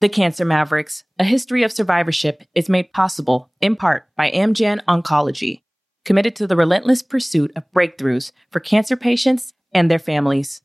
The Cancer Mavericks, a history of survivorship, is made possible in part by Amgen Oncology, committed to the relentless pursuit of breakthroughs for cancer patients and their families.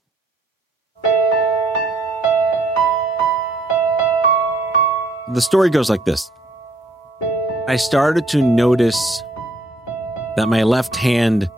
The story goes like this I started to notice that my left hand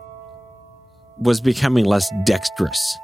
was becoming less dexterous.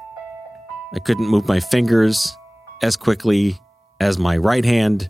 I couldn't move my fingers as quickly as my right hand.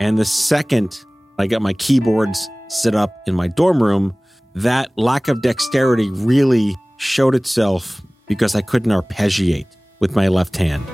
And the second I got my keyboards set up in my dorm room, that lack of dexterity really showed itself because I couldn't arpeggiate with my left hand.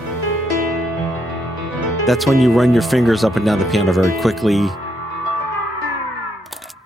That's when you run your fingers up and down the piano very quickly.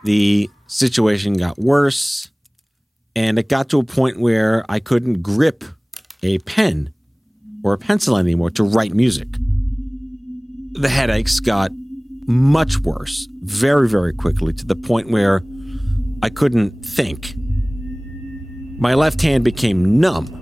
The situation got worse, and it got to a point where I couldn't grip a pen or a pencil anymore to write music the headaches got much worse very, very quickly to the point where I couldn't think. My left hand became numb.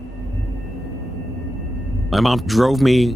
My mom drove me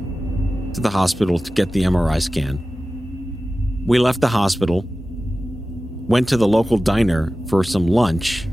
to the hospital to get the MRI scan. We left the hospital, went to the local diner for some lunch,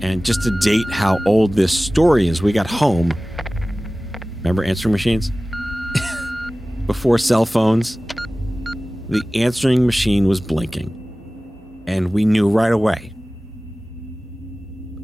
and just to date how old this story is, we got home. Remember answering machines? Before cell phones, the answering machine was blinking. And we knew right away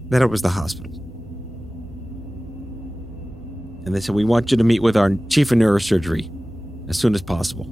that it was the hospital. And they said, We want you to meet with our chief of neurosurgery as soon as possible.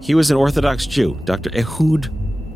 He was an Orthodox Jew, Dr. Ehud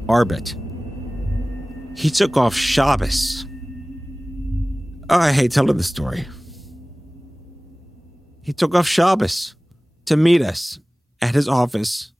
Arbit. He took off Shabbos. Oh, I hate telling the story. He took off Shabbos to meet us at his office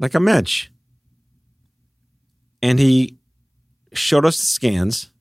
like a mensch. And he showed us the scans.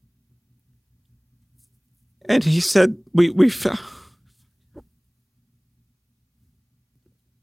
And he said, we, we, found,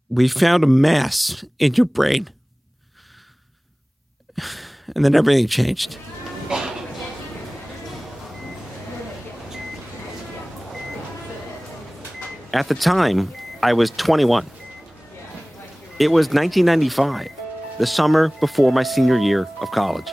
we found a mass in your brain. And then everything changed. At the time, I was 21. It was 1995, the summer before my senior year of college.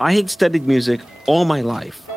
I had studied music all my life.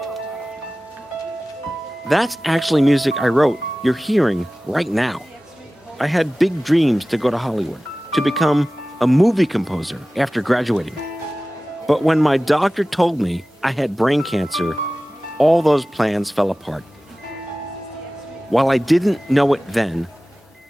That's actually music I wrote you're hearing right now. I had big dreams to go to Hollywood, to become a movie composer after graduating. But when my doctor told me I had brain cancer, all those plans fell apart. While I didn't know it then,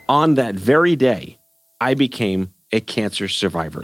on that very day, I became a cancer survivor.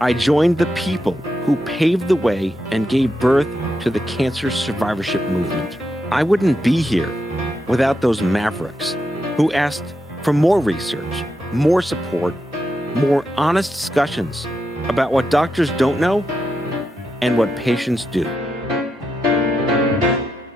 I joined the people who paved the way and gave birth to the cancer survivorship movement. I wouldn't be here without those mavericks who asked for more research, more support, more honest discussions about what doctors don't know and what patients do.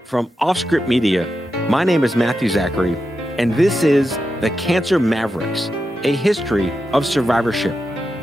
From Offscript Media, my name is Matthew Zachary, and this is The Cancer Mavericks, a history of survivorship.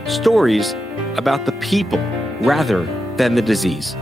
Stories about the people rather than the disease.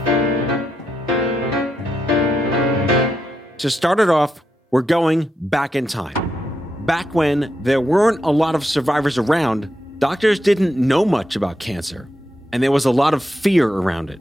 To start it off, we're going back in time. Back when there weren't a lot of survivors around, doctors didn't know much about cancer, and there was a lot of fear around it.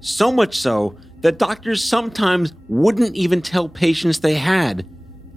So much so that doctors sometimes wouldn't even tell patients they had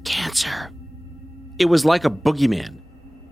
cancer. It was like a boogeyman.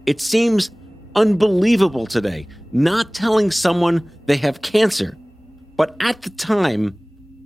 It seems unbelievable today, not telling someone they have cancer. But at the time,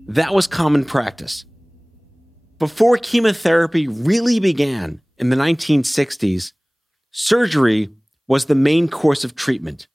that was common practice. Before chemotherapy really began in the 1960s, surgery was the main course of treatment,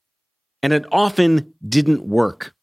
and it often didn't work.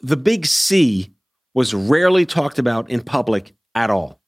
The big C was rarely talked about in public at all.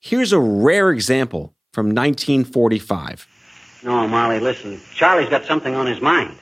Here's a rare example from 1945. No, Molly, listen. Charlie's got something on his mind.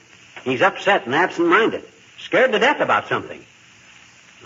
He's upset and absent minded, scared to death about something.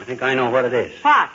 I think I know what it is. What?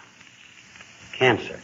Cancer.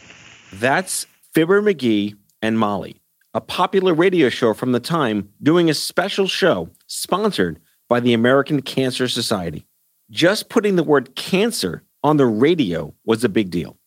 That's Fibber McGee and Molly, a popular radio show from the time doing a special show sponsored by the American Cancer Society. just putting the word cancer on the radio was a big deal.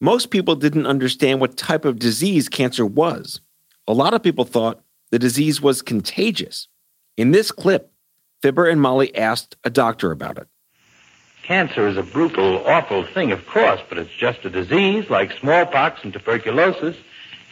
Most people didn't understand what type of disease cancer was. A lot of people thought the disease was contagious. In this clip, Fibber and Molly asked a doctor about it. Cancer is a brutal, awful thing, of course, but it's just a disease like smallpox and tuberculosis.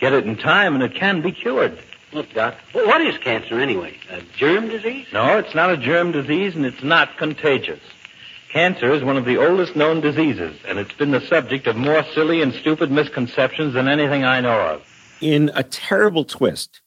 Get it in time and it can be cured. Look, Doc, what is cancer anyway? A germ disease? No, it's not a germ disease and it's not contagious. Cancer is one of the oldest known diseases, and it's been the subject of more silly and stupid misconceptions than anything I know of. In a terrible twist,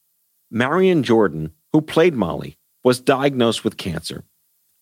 Marion Jordan, who played Molly, was diagnosed with cancer.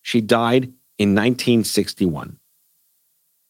She died in 1961.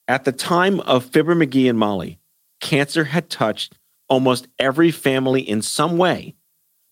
At the time of Fibber McGee and Molly, cancer had touched almost every family in some way,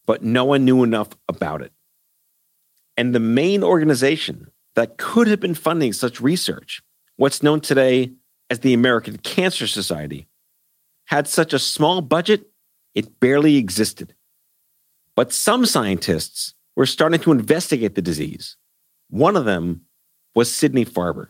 but no one knew enough about it. And the main organization that could have been funding such research, what's known today as the American Cancer Society, had such a small budget, it barely existed. But some scientists were starting to investigate the disease. One of them was Sidney Farber,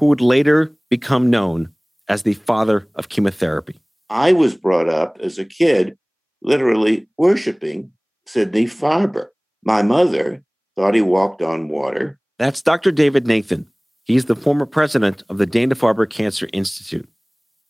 who would later become known as the father of chemotherapy. I was brought up as a kid literally worshiping Sidney Farber. My mother thought he walked on water. That's Dr. David Nathan. He's the former president of the Dana Farber Cancer Institute.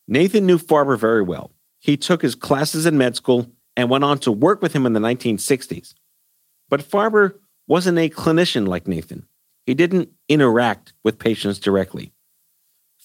Nathan knew Farber very well. He took his classes in med school and went on to work with him in the 1960s. But Farber wasn't a clinician like Nathan. He didn't interact with patients directly.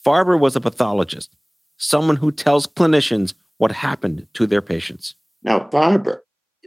Farber was a pathologist, someone who tells clinicians what happened to their patients. Now, Farber,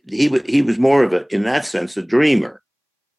he, he was more of a, in that sense, a dreamer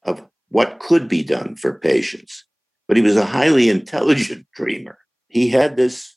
of what could be done for patients, but he was a highly intelligent dreamer. He had this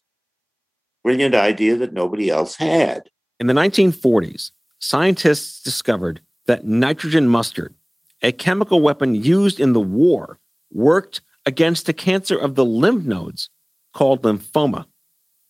brilliant idea that nobody else had. In the 1940s, scientists discovered that nitrogen mustard, a chemical weapon used in the war, worked against a cancer of the lymph nodes called lymphoma.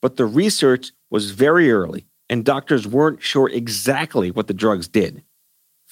But the research was very early, and doctors weren't sure exactly what the drugs did.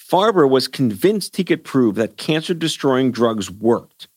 Farber was convinced he could prove that cancer destroying drugs worked.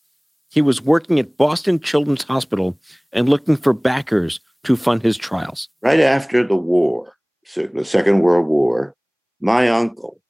He was working at Boston Children's Hospital and looking for backers to fund his trials. Right after the war, the Second World War, my uncle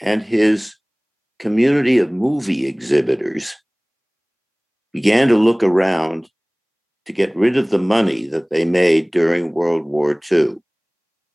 and his community of movie exhibitors began to look around to get rid of the money that they made during World War II.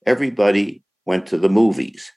Everybody went to the movies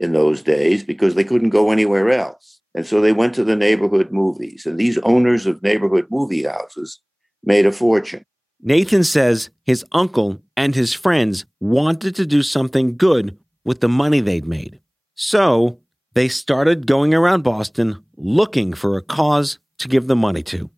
in those days because they couldn't go anywhere else. And so they went to the neighborhood movies. And these owners of neighborhood movie houses made a fortune. Nathan says his uncle and his friends wanted to do something good with the money they'd made. So they started going around Boston looking for a cause to give the money to.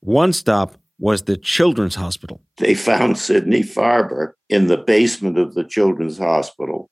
One stop was the Children's Hospital. They found Sidney Farber in the basement of the Children's Hospital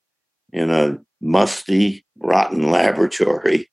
in a musty, rotten laboratory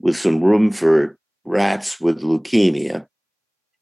with some room for rats with leukemia.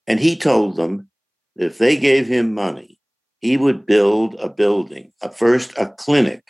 And he told them that if they gave him money, he would build a building, a, first a clinic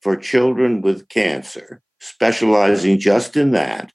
for children with cancer, specializing just in that,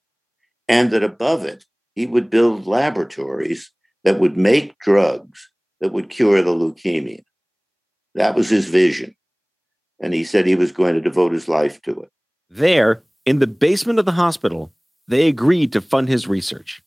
and that above it, he would build laboratories that would make drugs that would cure the leukemia. That was his vision. And he said he was going to devote his life to it. There, in the basement of the hospital, they agreed to fund his research.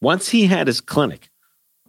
Once he had his clinic,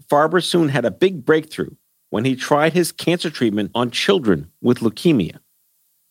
Farber soon had a big breakthrough when he tried his cancer treatment on children with leukemia.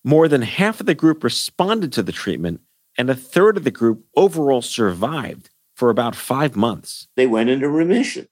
More than half of the group responded to the treatment, and a third of the group overall survived for about five months. They went into remission.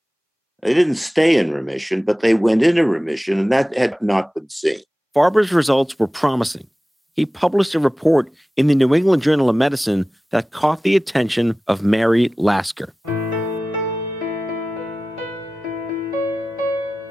They didn't stay in remission, but they went into remission, and that had not been seen. Farber's results were promising. He published a report in the New England Journal of Medicine that caught the attention of Mary Lasker.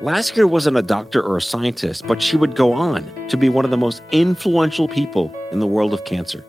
Lasker wasn't a doctor or a scientist, but she would go on to be one of the most influential people in the world of cancer.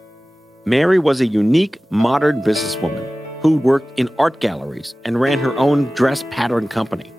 Mary was a unique modern businesswoman who worked in art galleries and ran her own dress pattern company.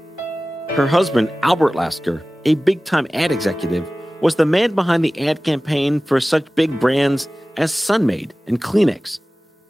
Her husband, Albert Lasker, a big time ad executive, was the man behind the ad campaign for such big brands as Sunmaid and Kleenex.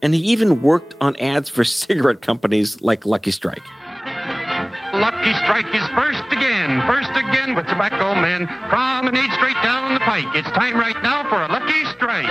And he even worked on ads for cigarette companies like Lucky Strike. lucky strike is first again, first again with tobacco men. Promenade straight down the pike. It's time right now for a lucky strike.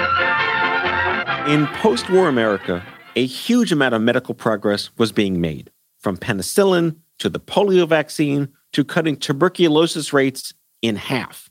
In post war America, a huge amount of medical progress was being made, from penicillin to the polio vaccine to cutting tuberculosis rates in half.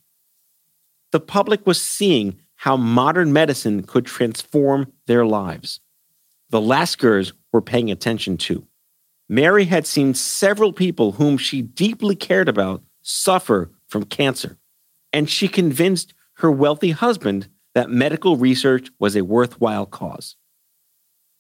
The public was seeing how modern medicine could transform their lives. The Laskers were paying attention too. Mary had seen several people whom she deeply cared about suffer from cancer, and she convinced her wealthy husband that medical research was a worthwhile cause.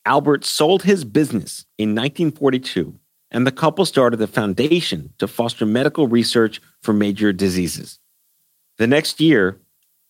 Albert sold his business in 1942, and the couple started a foundation to foster medical research for major diseases. The next year,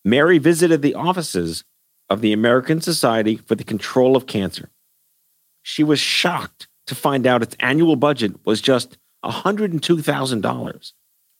Mary visited the offices of the American Society for the Control of Cancer. She was shocked to find out its annual budget was just $102,000,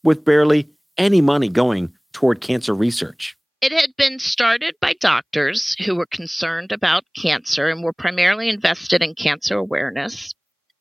with barely any money going toward cancer research. It had been started by doctors who were concerned about cancer and were primarily invested in cancer awareness.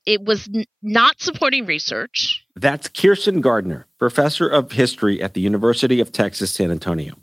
It was n- not supporting research. That's Kirsten Gardner, professor of history at the University of Texas, San Antonio.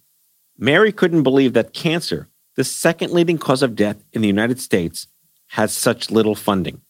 Mary couldn't believe that cancer, the second leading cause of death in the United States, has such little funding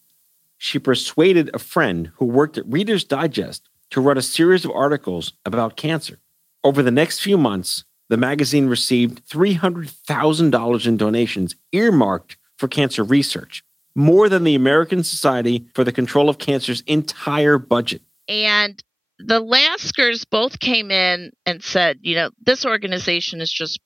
she persuaded a friend who worked at Reader's Digest to write a series of articles about cancer. Over the next few months, the magazine received $300,000 in donations earmarked for cancer research, more than the American Society for the Control of Cancer's entire budget. And the Laskers both came in and said, you know, this organization is just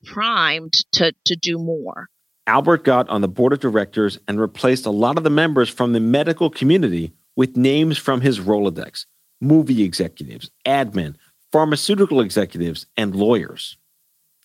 primed to, to do more. Albert got on the board of directors and replaced a lot of the members from the medical community with names from his Rolodex movie executives, admin, pharmaceutical executives, and lawyers.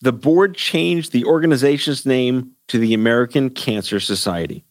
The board changed the organization's name to the American Cancer Society,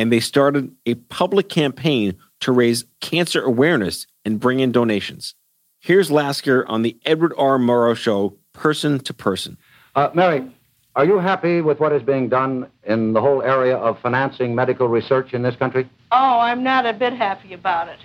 and they started a public campaign to raise cancer awareness and bring in donations. Here's Lasker on the Edward R. Murrow Show, person to person. Uh, Mary, are you happy with what is being done in the whole area of financing medical research in this country? Oh, I'm not a bit happy about it.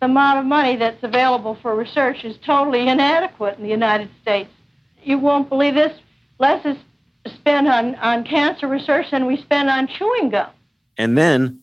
The amount of money that's available for research is totally inadequate in the United States. You won't believe this. Less is spent on, on cancer research than we spend on chewing gum. And then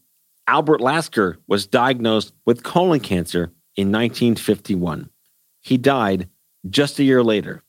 Albert Lasker was diagnosed with colon cancer in 1951. He died just a year later.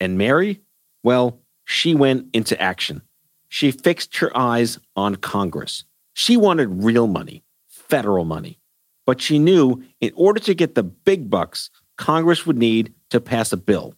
And Mary? Well, she went into action. She fixed her eyes on Congress. She wanted real money, federal money. But she knew in order to get the big bucks, Congress would need to pass a bill.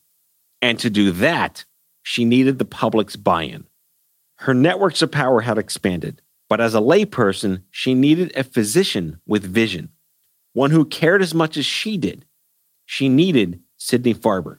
And to do that, she needed the public's buy in. Her networks of power had expanded, but as a layperson, she needed a physician with vision, one who cared as much as she did. She needed Sidney Farber.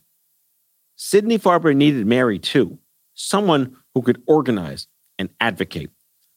Sidney Farber needed Mary too someone who could organize and advocate,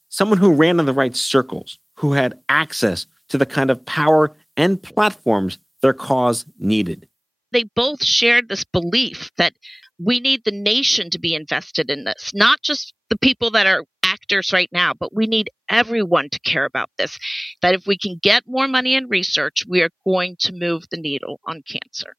someone who ran in the right circles, who had access to the kind of power and platforms their cause needed. They both shared this belief that we need the nation to be invested in this, not just the people that are actors right now, but we need everyone to care about this. That if we can get more money in research, we are going to move the needle on cancer.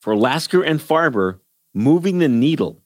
For Lasker and Farber, moving the needle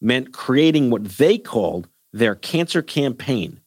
meant creating what they called their cancer campaign.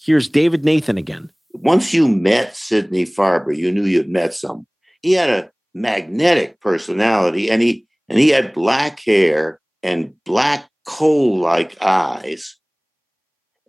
Here's David Nathan again. Once you met Sidney Farber, you knew you'd met some. He had a magnetic personality and he and he had black hair and black coal-like eyes.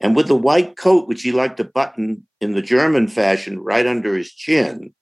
And with the white coat, which he liked to button in the German fashion right under his chin,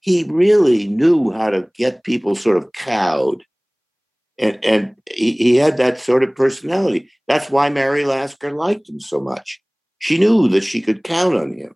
he really knew how to get people sort of cowed and and he, he had that sort of personality. That's why Mary Lasker liked him so much. She knew that she could count on him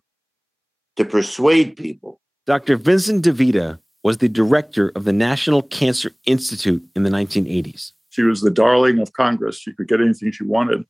to persuade people. Dr. Vincent DeVita was the director of the National Cancer Institute in the 1980s. She was the darling of Congress. She could get anything she wanted.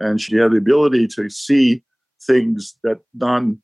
And she had the ability to see things that non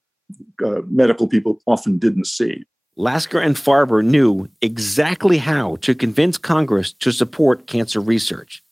uh, medical people often didn't see. Lasker and Farber knew exactly how to convince Congress to support cancer research.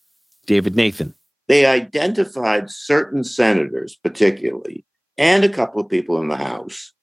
David Nathan. They identified certain senators, particularly, and a couple of people in the House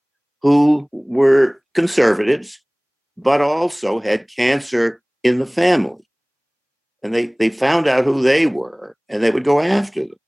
who were conservatives, but also had cancer in the family. And they, they found out who they were and they would go after them.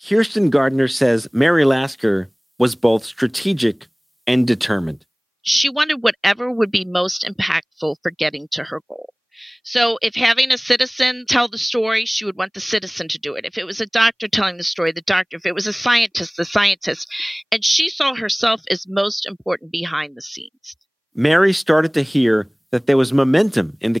Kirsten Gardner says Mary Lasker was both strategic and determined. She wanted whatever would be most impactful for getting to her goal. So if having a citizen tell the story, she would want the citizen to do it. If it was a doctor telling the story, the doctor. If it was a scientist, the scientist. And she saw herself as most important behind the scenes. Mary started to hear that there was momentum in the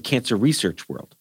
cancer research world.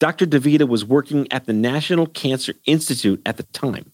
Dr. DeVita was working at the National Cancer Institute at the time.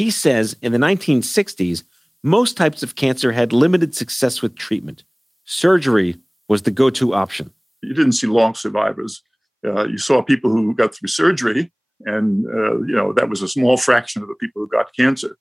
He says in the 1960s, most types of cancer had limited success with treatment. Surgery was the go to option you didn't see long survivors. Uh, you saw people who got through surgery, and uh, you know that was a small fraction of the people who got cancer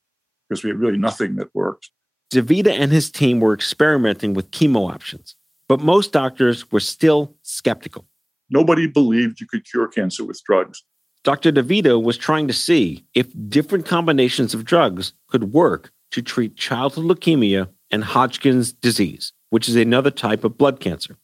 because we had really nothing that worked. DeVita and his team were experimenting with chemo options, but most doctors were still skeptical. Nobody believed you could cure cancer with drugs. Dr. DeVita was trying to see if different combinations of drugs could work to treat childhood leukemia and Hodgkin's disease, which is another type of blood cancer.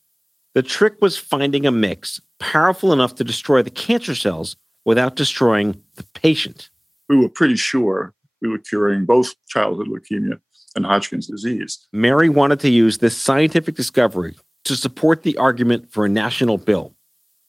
The trick was finding a mix powerful enough to destroy the cancer cells without destroying the patient. We were pretty sure we were curing both childhood leukemia and Hodgkin's disease. Mary wanted to use this scientific discovery to support the argument for a national bill,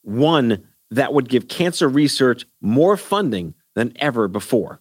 one that would give cancer research more funding than ever before.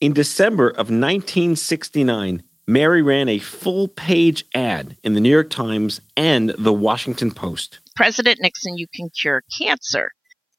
In December of 1969, Mary ran a full page ad in the New York Times and the Washington Post. President Nixon, you can cure cancer.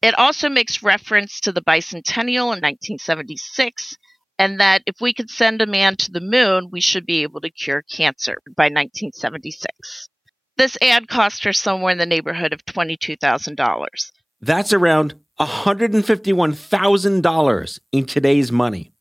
It also makes reference to the bicentennial in 1976 and that if we could send a man to the moon, we should be able to cure cancer by 1976. This ad cost her somewhere in the neighborhood of $22,000. That's around $151,000 in today's money.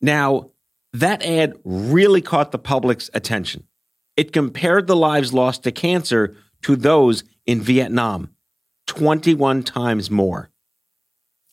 Now, that ad really caught the public's attention. It compared the lives lost to cancer to those in Vietnam, 21 times more.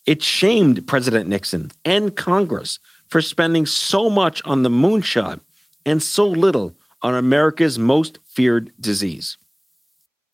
It shamed President Nixon and Congress for spending so much on the moonshot and so little on America's most feared disease.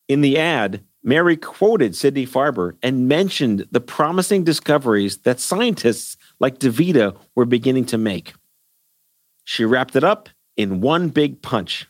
In the ad, Mary quoted Sidney Farber and mentioned the promising discoveries that scientists like DeVita were beginning to make. She wrapped it up in one big punch.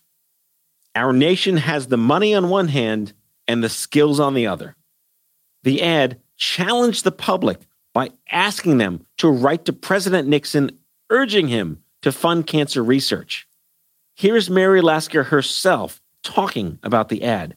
Our nation has the money on one hand and the skills on the other. The ad challenged the public by asking them to write to President Nixon urging him to fund cancer research. Here's Mary Lasker herself talking about the ad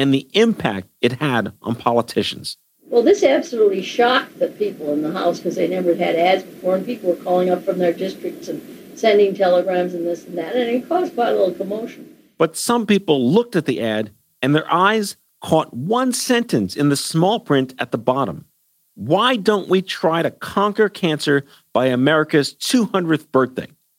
and the impact it had on politicians. Well, this absolutely shocked the people in the House because they never had ads before, and people were calling up from their districts and sending telegrams and this and that, and it caused quite a little commotion. But some people looked at the ad and their eyes caught one sentence in the small print at the bottom. Why don't we try to conquer cancer by America's 200th birthday?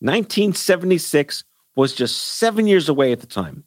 1976 was just seven years away at the time.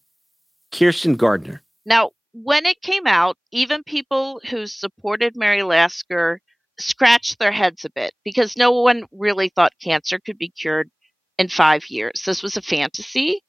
Kirsten Gardner. Now, when it came out, even people who supported Mary Lasker scratched their heads a bit because no one really thought cancer could be cured in five years. This was a fantasy.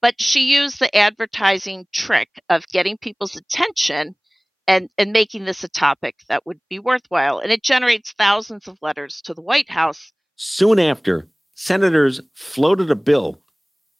But she used the advertising trick of getting people's attention and, and making this a topic that would be worthwhile. And it generates thousands of letters to the White House. Soon after, senators floated a bill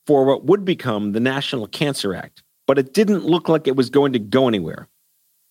for what would become the National Cancer Act, but it didn't look like it was going to go anywhere.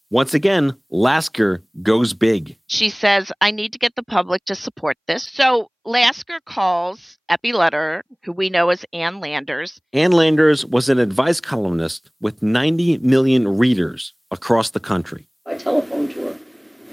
Once again, Lasker goes big. She says, I need to get the public to support this. So Lasker calls Eppie Lederer, who we know as Ann Landers. Ann Landers was an advice columnist with 90 million readers across the country. I telephoned to her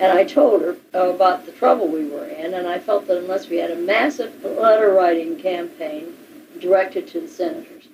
and I told her about the trouble we were in, and I felt that unless we had a massive letter writing campaign directed to the senators,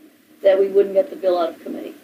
that we wouldn't get the bill out of committee.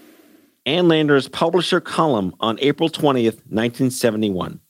Ann Landers published her column on April 20th, 1971.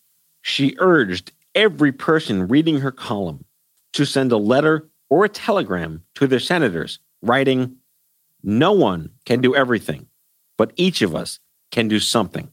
She urged every person reading her column to send a letter or a telegram to their senators, writing, No one can do everything, but each of us can do something.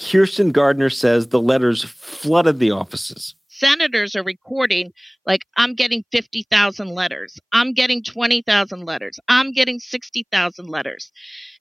Kirsten Gardner says the letters flooded the offices senators are recording like i'm getting 50,000 letters i'm getting 20,000 letters i'm getting 60,000 letters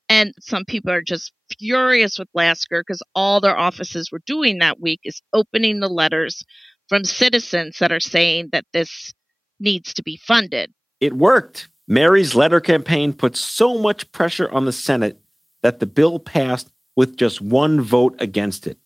And some people are just furious with Lasker because all their offices were doing that week is opening the letters from citizens that are saying that this needs to be funded. It worked. Mary's letter campaign put so much pressure on the Senate that the bill passed with just one vote against it.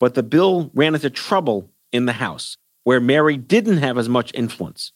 But the bill ran into trouble in the House, where Mary didn't have as much influence.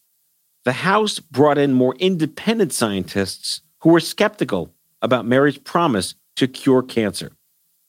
The House brought in more independent scientists who were skeptical about Mary's promise to cure cancer.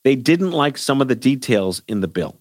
They didn't like some of the details in the bill.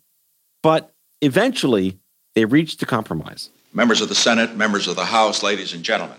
But eventually, they reached a compromise. Members of the Senate, members of the House, ladies and gentlemen,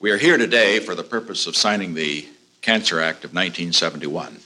we are here today for the purpose of signing the Cancer Act of 1971.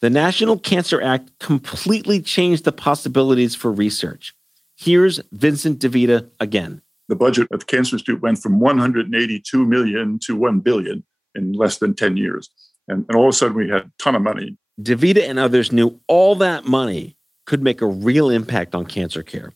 The National Cancer Act completely changed the possibilities for research. Here's Vincent DeVita again. The budget of the Cancer Institute went from 182 million to 1 billion in less than 10 years. And, and all of a sudden, we had a ton of money. DeVita and others knew all that money could make a real impact on cancer care,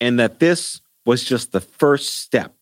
and that this was just the first step.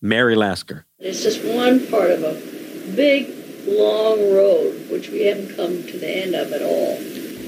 Mary Lasker. It's just one part of a big, long road, which we haven't come to the end of at all.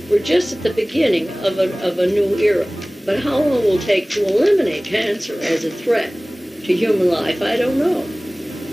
We're just at the beginning of a, of a new era. But how long will it take to eliminate cancer as a threat to human life? I don't know.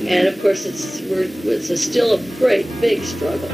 And of course, it's, we're, it's a still a great, big struggle.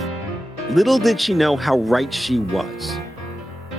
Little did she know how right she was.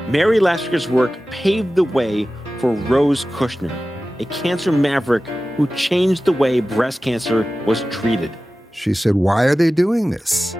Mary Lasker's work paved the way for Rose Kushner, a cancer maverick who changed the way breast cancer was treated. She said, Why are they doing this?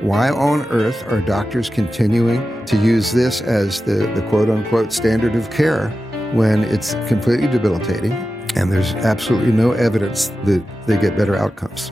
Why on earth are doctors continuing to use this as the, the quote unquote standard of care when it's completely debilitating and there's absolutely no evidence that they get better outcomes?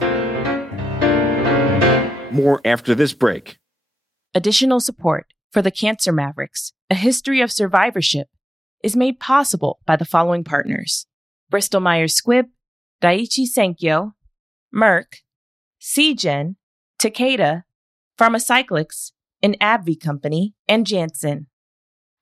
More after this break. Additional support for the Cancer Mavericks, a history of survivorship, is made possible by the following partners Bristol Myers Squibb, Daiichi Sankyo, Merck, Seagen, Takeda, Pharmacyclics, an AbbVie company, and Janssen.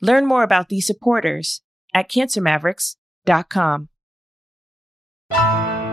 Learn more about these supporters at cancermavericks.com.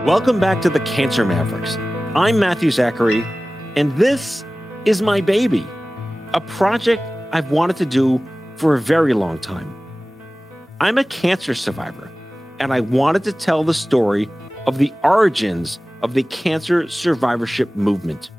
Welcome back to the Cancer Mavericks. I'm Matthew Zachary, and this is my baby, a project I've wanted to do for a very long time. I'm a cancer survivor, and I wanted to tell the story of the origins of the cancer survivorship movement.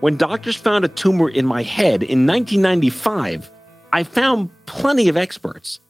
When doctors found a tumor in my head in 1995, I found plenty of experts.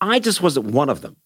I just wasn't one of them.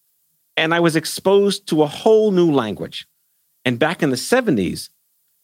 And I was exposed to a whole new language. And back in the 70s,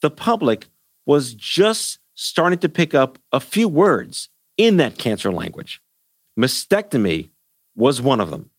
the public was just starting to pick up a few words in that cancer language. Mastectomy was one of them.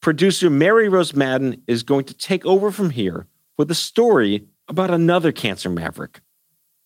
Producer Mary Rose Madden is going to take over from here with a story about another cancer maverick,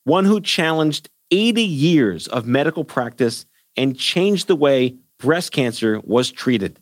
one who challenged 80 years of medical practice and changed the way breast cancer was treated.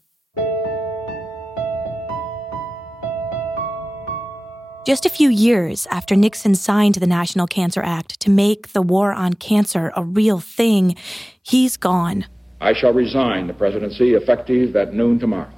Just a few years after Nixon signed the National Cancer Act to make the war on cancer a real thing, he's gone. I shall resign the presidency effective at noon tomorrow.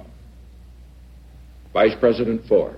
Vice President Ford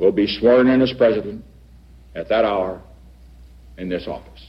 will be sworn in as president at that hour in this office.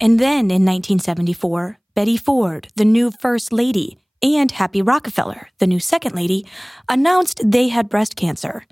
And then in 1974, Betty Ford, the new First Lady, and Happy Rockefeller, the new Second Lady, announced they had breast cancer.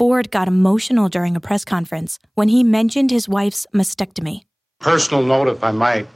Ford got emotional during a press conference when he mentioned his wife's mastectomy. Personal note, if I might.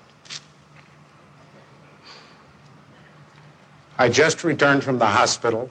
I just returned from the hospital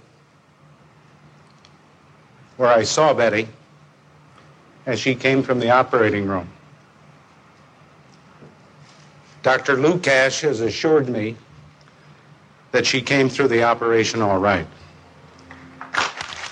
where I saw Betty as she came from the operating room. Dr. Lukash has assured me that she came through the operation all right.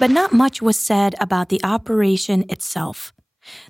But not much was said about the operation itself.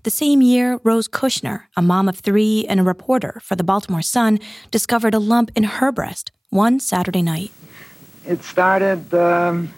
The same year, Rose Kushner, a mom of three and a reporter for the Baltimore Sun, discovered a lump in her breast one Saturday night. It started um,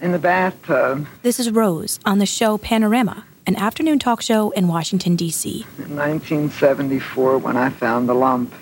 in the bathtub. This is Rose on the show Panorama, an afternoon talk show in Washington, D.C. In 1974, when I found the lump,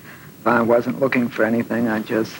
I wasn't looking for anything. I just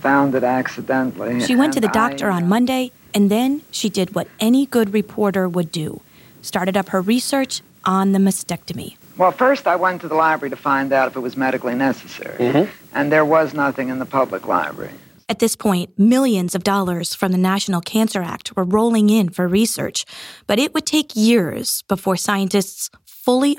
found it accidentally. She went to the doctor I, on Monday, and then she did what any good reporter would do started up her research on the mastectomy. Well, first I went to the library to find out if it was medically necessary, Mm-hmm. and there was nothing in the public library. At this point, millions of dollars from the National Cancer Act were rolling in for research, but it would take years before scientists fully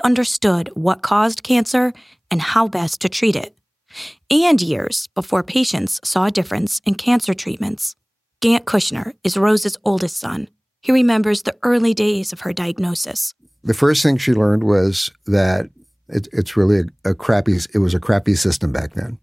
understood what caused cancer and how best to treat it, and years before patients saw a difference in cancer treatments. Gant Kushner is Rose's oldest son. He remembers the early days of her diagnosis. The first thing she learned was that it, it's really a, a crappy. It was a crappy system back then.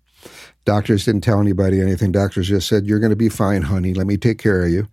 Doctors didn't tell anybody anything. Doctors just said, "You're going to be fine, honey. Let me take care of you."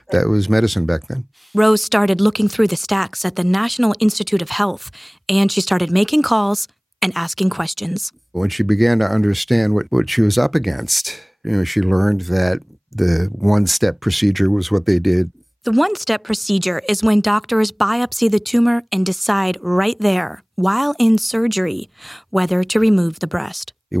That was medicine back then. Rose started looking through the stacks at the National Institute of Health, and she started making calls and asking questions. When she began to understand what, what she was up against, you know, she learned that the one-step procedure was what they did. The one step procedure is when doctors biopsy the tumor and decide right there, while in surgery, whether to remove the breast. You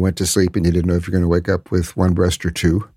went to sleep and you didn't know if you're going to wake up with one breast or two,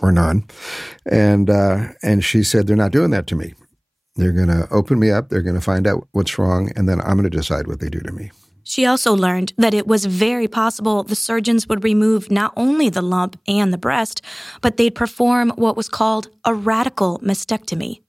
or none. And uh, and she said they're not doing that to me. They're going to open me up. They're going to find out what's wrong, and then I'm going to decide what they do to me. She also learned that it was very possible the surgeons would remove not only the lump and the breast, but they'd perform what was called a radical mastectomy.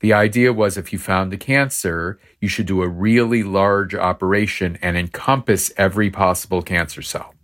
The idea was if you found the cancer, you should do a really large operation and encompass every possible cancer cell.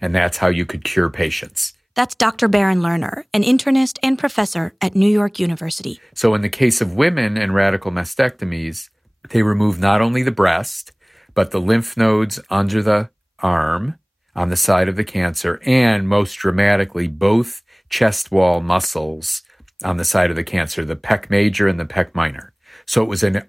And that's how you could cure patients. That's Dr. Barron Lerner, an internist and professor at New York University. So, in the case of women and radical mastectomies, they remove not only the breast, but the lymph nodes under the arm on the side of the cancer, and most dramatically, both chest wall muscles on the side of the cancer, the pec major and the pec minor. So it was an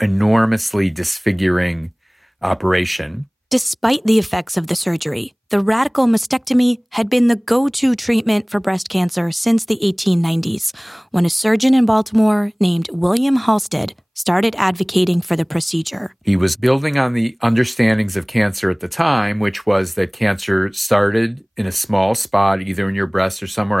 enormously disfiguring operation. Despite the effects of the surgery, the radical mastectomy had been the go to treatment for breast cancer since the 1890s, when a surgeon in Baltimore named William Halsted started advocating for the procedure. He was building on the understandings of cancer at the time, which was that cancer started in a small spot, either in your breast or somewhere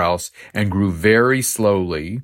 else, and grew very slowly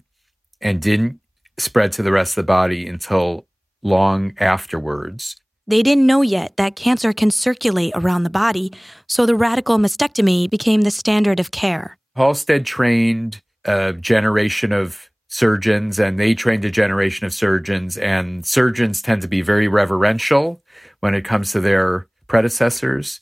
and didn't spread to the rest of the body until long afterwards. They didn't know yet that cancer can circulate around the body, so the radical mastectomy became the standard of care. Halsted trained a generation of surgeons and they trained a generation of surgeons and surgeons tend to be very reverential when it comes to their predecessors.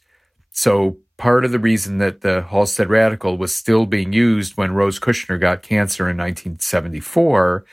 So part of the reason that the Halsted radical was still being used when Rose Kushner got cancer in 1974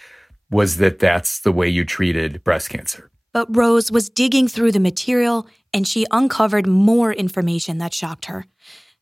was that that's the way you treated breast cancer. But Rose was digging through the material and she uncovered more information that shocked her.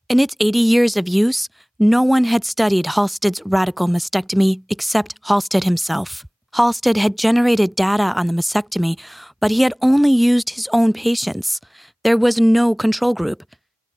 In its 80 years of use, no one had studied Halsted's radical mastectomy except Halsted himself. Halsted had generated data on the mastectomy, but he had only used his own patients. There was no control group.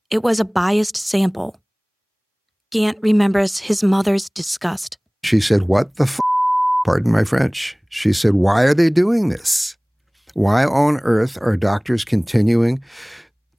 It was a biased sample. Gant remembers his mother's disgust. She said, What the f? Pardon my French. She said, Why are they doing this? Why on earth are doctors continuing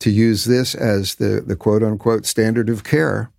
to use this as the, the quote unquote standard of care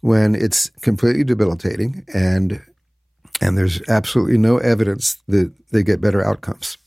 when it's completely debilitating and and there's absolutely no evidence that they get better outcomes.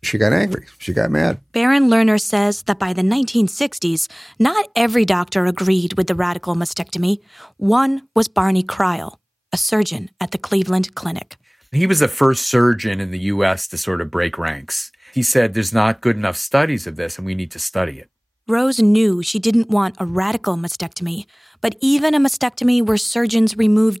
She got angry. She got mad. Barron Lerner says that by the 1960s, not every doctor agreed with the radical mastectomy. One was Barney Crile, a surgeon at the Cleveland Clinic. He was the first surgeon in the US to sort of break ranks. He said, There's not good enough studies of this, and we need to study it. Rose knew she didn't want a radical mastectomy, but even a mastectomy where surgeons remove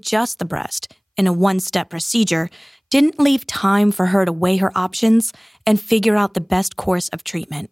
just the breast in a one step procedure didn't leave time for her to weigh her options and figure out the best course of treatment.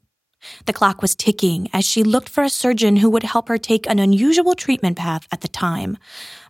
The clock was ticking as she looked for a surgeon who would help her take an unusual treatment path at the time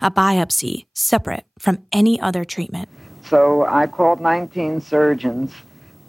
a biopsy separate from any other treatment. So I called 19 surgeons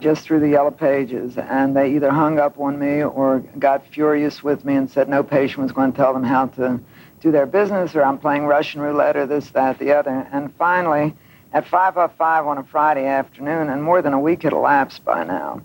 just through the yellow pages, and they either hung up on me or got furious with me and said no patient was going to tell them how to do their business, or I'm playing Russian roulette, or this, that, the other. And finally, at 5.05 on a Friday afternoon, and more than a week had elapsed by now,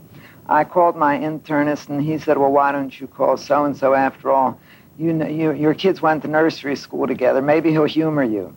I called my internist, and he said, well, why don't you call so-and-so after all? You, know, you, your kids went to nursery school together. Maybe he'll humor you.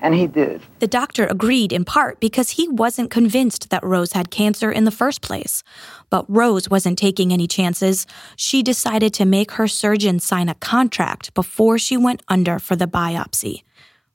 And he did. The doctor agreed in part because he wasn't convinced that Rose had cancer in the first place. But Rose wasn't taking any chances. She decided to make her surgeon sign a contract before she went under for the biopsy.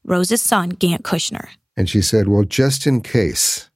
Rose's son, Gant Kushner. And she said, Well, just in case,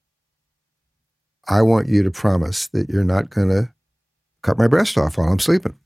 I want you to promise that you're not going to cut my breast off while I'm sleeping.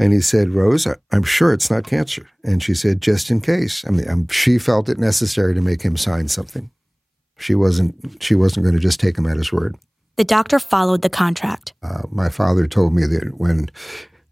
And he said, Rose, I'm sure it's not cancer. And she said, just in case. I mean, um, she felt it necessary to make him sign something. She wasn't. She wasn't going to just take him at his word. The doctor followed the contract. Uh, my father told me that when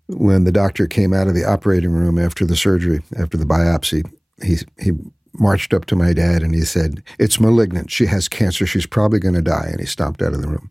when the doctor came out of the operating room after the surgery, after the biopsy, he he marched up to my dad and he said, "It's malignant. She has cancer. She's probably going to die." And he stomped out of the room.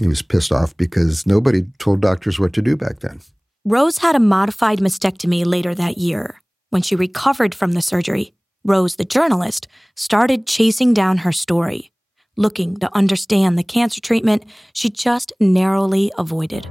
He was pissed off because nobody told doctors what to do back then. Rose had a modified mastectomy later that year. When she recovered from the surgery, Rose, the journalist, started chasing down her story, looking to understand the cancer treatment she just narrowly avoided.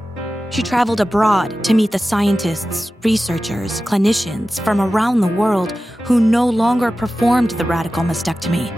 She traveled abroad to meet the scientists, researchers, clinicians from around the world who no longer performed the radical mastectomy.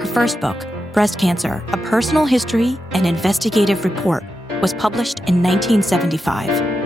Her first book, Breast Cancer A Personal History and Investigative Report, was published in 1975.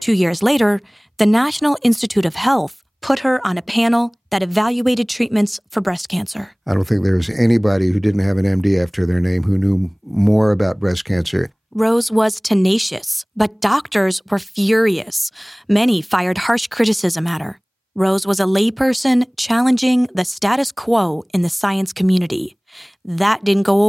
Two years later, the National Institute of Health put her on a panel that evaluated treatments for breast cancer. I don't think there was anybody who didn't have an MD after their name who knew more about breast cancer. Rose was tenacious, but doctors were furious. Many fired harsh criticism at her. Rose was a layperson challenging the status quo in the science community. That didn't go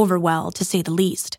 over well, to say the least.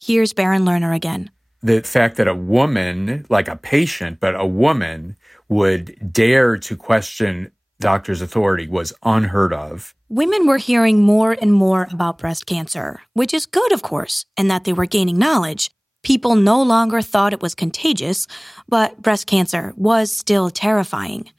Here's Barron Lerner again the fact that a woman, like a patient, but a woman would dare to question doctor's authority was unheard of. Women were hearing more and more about breast cancer, which is good, of course, and that they were gaining knowledge. People no longer thought it was contagious, but breast cancer was still terrifying.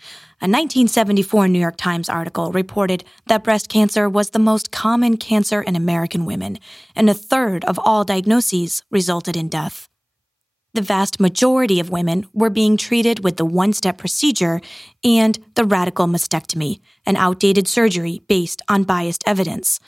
A 1974 New York Times article reported that breast cancer was the most common cancer in American women, and a third of all diagnoses resulted in death the vast majority of women were being treated with the one step procedure and the radical mastectomy, an outdated surgery based on biased evidence.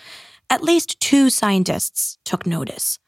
At least two scientists took notice.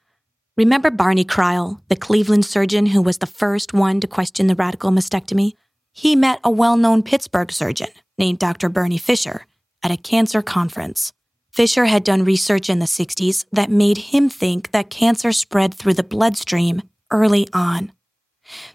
Remember Barney Crile, the Cleveland surgeon who was the first one to question the radical mastectomy? He met a well known Pittsburgh surgeon named Dr. Bernie Fisher at a cancer conference. Fisher had done research in the 60s that made him think that cancer spread through the bloodstream early on.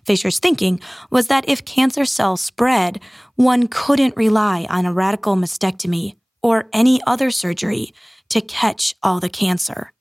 Fisher's thinking was that if cancer cells spread, one couldn't rely on a radical mastectomy or any other surgery to catch all the cancer.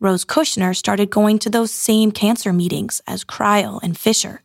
Rose Kushner started going to those same cancer meetings as Crile and Fisher.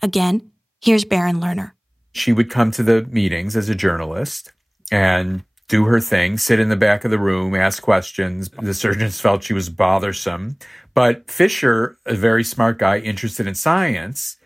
Again, here's Barron Lerner. She would come to the meetings as a journalist and do her thing, sit in the back of the room, ask questions. The surgeons felt she was bothersome. But Fisher, a very smart guy interested in science,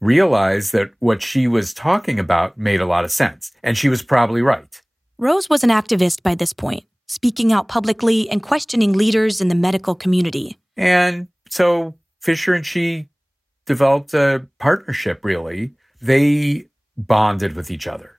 realized that what she was talking about made a lot of sense. And she was probably right. Rose was an activist by this point, speaking out publicly and questioning leaders in the medical community. And so Fisher and she developed a partnership, really. They bonded with each other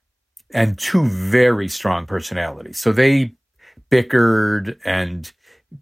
and two very strong personalities. So they bickered and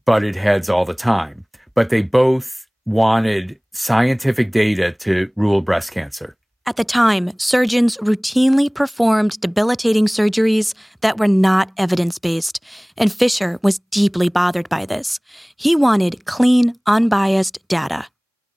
butted heads all the time, but they both wanted scientific data to rule breast cancer. At the time, surgeons routinely performed debilitating surgeries that were not evidence based, and Fisher was deeply bothered by this. He wanted clean, unbiased data.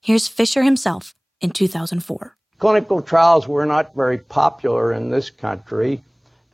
Here's Fisher himself in 2004. Clinical trials were not very popular in this country,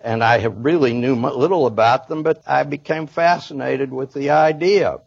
and I have really knew little about them, but I became fascinated with the idea.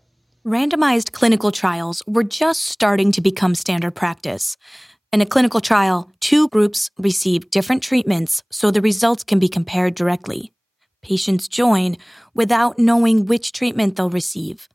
Randomized clinical trials were just starting to become standard practice. In a clinical trial, two groups receive different treatments so the results can be compared directly. Patients join without knowing which treatment they'll receive.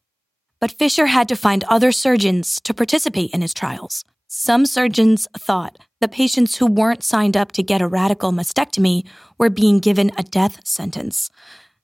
But Fisher had to find other surgeons to participate in his trials. Some surgeons thought the patients who weren't signed up to get a radical mastectomy were being given a death sentence.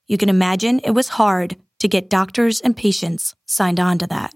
You can imagine it was hard to get doctors and patients signed on to that.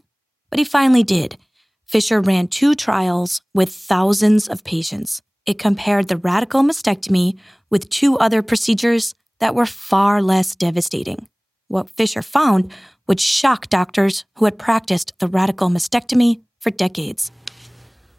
But he finally did. Fisher ran two trials with thousands of patients. It compared the radical mastectomy with two other procedures that were far less devastating. What Fisher found would shock doctors who had practiced the radical mastectomy for decades.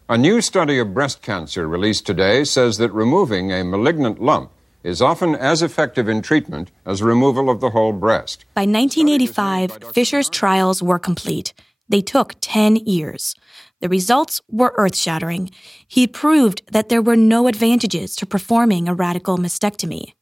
A new study of breast cancer released today says that removing a malignant lump is often as effective in treatment as removal of the whole breast. By 1985, Fisher's trials were complete. They took 10 years. The results were earth shattering. He proved that there were no advantages to performing a radical mastectomy.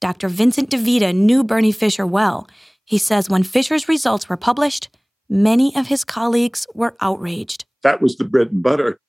Dr. Vincent DeVita knew Bernie Fisher well. He says when Fisher's results were published, many of his colleagues were outraged. That was the bread and butter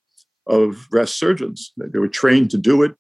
of breast surgeons. They were trained to do it.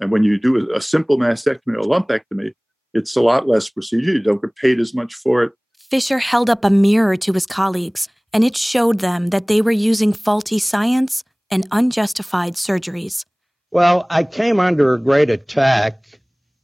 And when you do a simple mastectomy or lumpectomy, it's a lot less procedure. You don't get paid as much for it. Fisher held up a mirror to his colleagues, and it showed them that they were using faulty science and unjustified surgeries. Well, I came under a great attack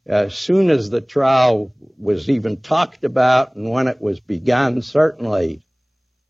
as soon as the trial was even talked about and when it was begun, certainly.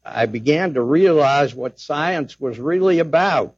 I began to realize what science was really about.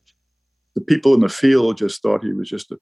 The people in the field just thought he was just a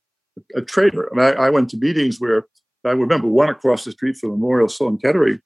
a traitor. I, I, I, went to meetings where I remember one across the street from Memorial Sloan Kettering,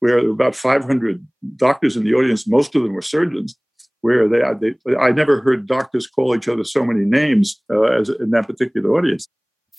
where there were about 500 doctors in the audience. Most of them were surgeons. Where they, they I never heard doctors call each other so many names uh, as in that particular audience.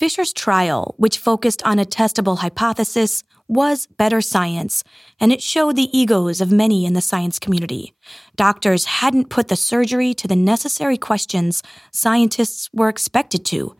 Fisher's trial, which focused on a testable hypothesis, was better science, and it showed the egos of many in the science community. Doctors hadn't put the surgery to the necessary questions scientists were expected to.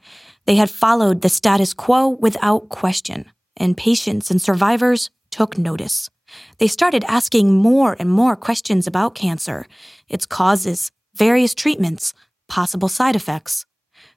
They had followed the status quo without question, and patients and survivors took notice. They started asking more and more questions about cancer, its causes, various treatments, possible side effects.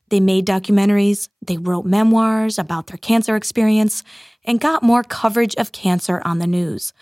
They made documentaries, they wrote memoirs about their cancer experience, and got more coverage of cancer on the news.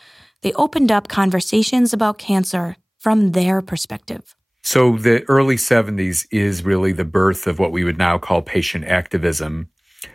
They opened up conversations about cancer from their perspective. So the early 70s is really the birth of what we would now call patient activism.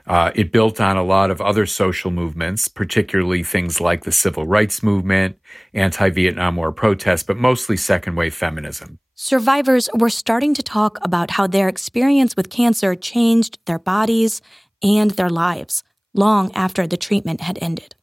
Uh, it built on a lot of other social movements, particularly things like the civil rights movement, anti-Vietnam War protests, but mostly second wave feminism. Survivors were starting to talk about how their experience with cancer changed their bodies and their lives long after the treatment had ended.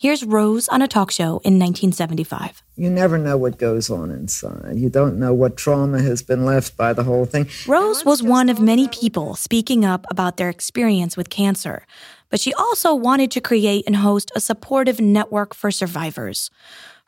Here's Rose on a talk show in 1975. You never know what goes on inside. You don't know what trauma has been left by the whole thing. Rose was one of many people speaking up about their experience with cancer, but she also wanted to create and host a supportive network for survivors.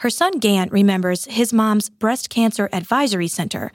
Her son Gant remembers his mom's breast cancer advisory center,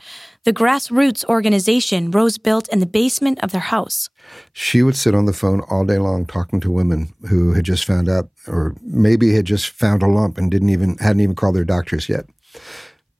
the grassroots organization Rose built in the basement of their house. She would sit on the phone all day long talking to women who had just found out, or maybe had just found a lump and didn't even hadn't even called their doctors yet,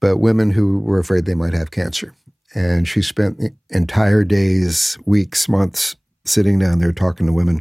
but women who were afraid they might have cancer. And she spent entire days, weeks, months sitting down there talking to women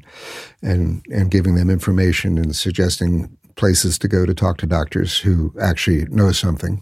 and and giving them information and suggesting places to go to talk to doctors who actually know something.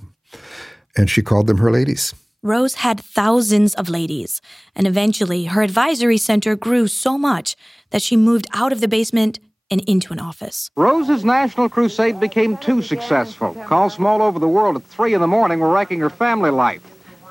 And she called them her ladies. Rose had thousands of ladies, and eventually her advisory center grew so much that she moved out of the basement and into an office. Rose's national crusade became too successful. Calls from all over the world at 3 in the morning were wrecking her family life.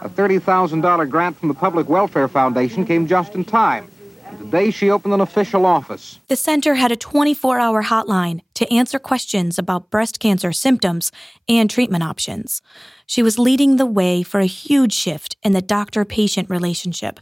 A $30,000 grant from the Public Welfare Foundation came just in time. And Today, she opened an official office. The center had a 24 hour hotline to answer questions about breast cancer symptoms and treatment options. She was leading the way for a huge shift in the doctor patient relationship.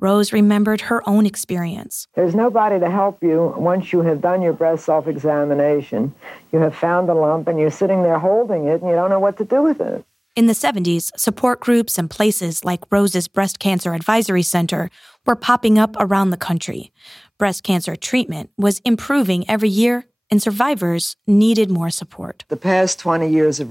Rose remembered her own experience. There's nobody to help you once you have done your breast self examination. You have found the lump and you're sitting there holding it and you don't know what to do with it. In the 70s, support groups and places like Rose's Breast Cancer Advisory Center were popping up around the country. Breast cancer treatment was improving every year, and survivors needed more support. The past 20 years of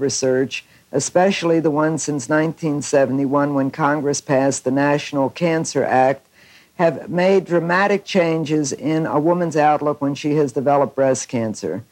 research, especially the one since 1971 when Congress passed the National Cancer Act, have made dramatic changes in a woman's outlook when she has developed breast cancer.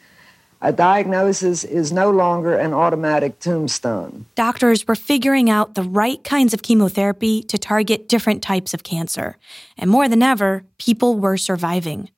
A diagnosis is no longer an automatic tombstone. Doctors were figuring out the right kinds of chemotherapy to target different types of cancer. And more than ever, people were surviving.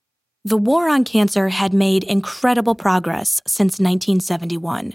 The war on cancer had made incredible progress since 1971.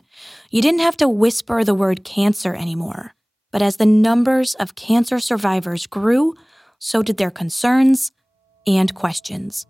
You didn't have to whisper the word cancer anymore. But as the numbers of cancer survivors grew, so did their concerns and questions.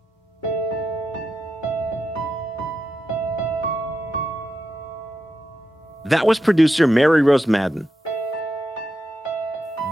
That was producer Mary Rose Madden.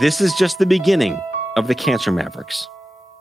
This is just the beginning of the Cancer Mavericks.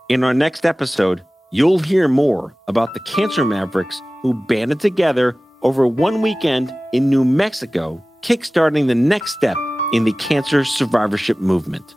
In our next episode, you'll hear more about the Cancer Mavericks who banded together over one weekend in New Mexico, kickstarting the next step in the cancer survivorship movement.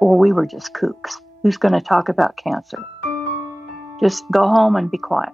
Well, we were just kooks. Who's going to talk about cancer? Just go home and be quiet.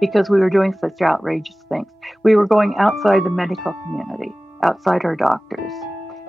Because we were doing such outrageous things. We were going outside the medical community, outside our doctors,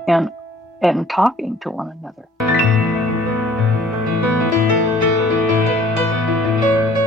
and and talking to one another.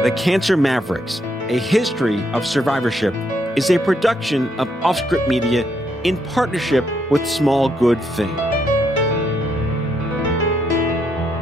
The Cancer Mavericks, a history of survivorship, is a production of Offscript Media in partnership with Small Good Thing.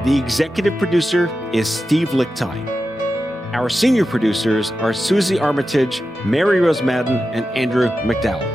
The executive producer is Steve Lickteig. Our senior producers are Susie Armitage, Mary Rose Madden, and Andrew McDowell.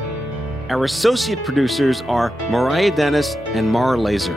Our associate producers are Mariah Dennis and Mara Laser.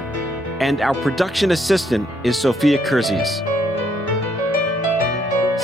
And our production assistant is Sophia Curzius.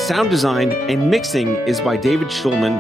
Sound design and mixing is by David Schulman,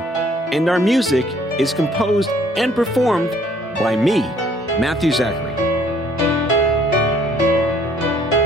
and our music is composed and performed by me, Matthew Zachary.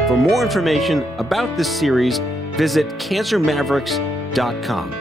For more information about this series, visit cancermavericks.com.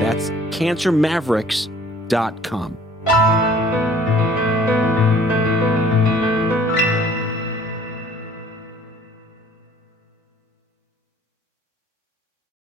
That's cancermavericks.com.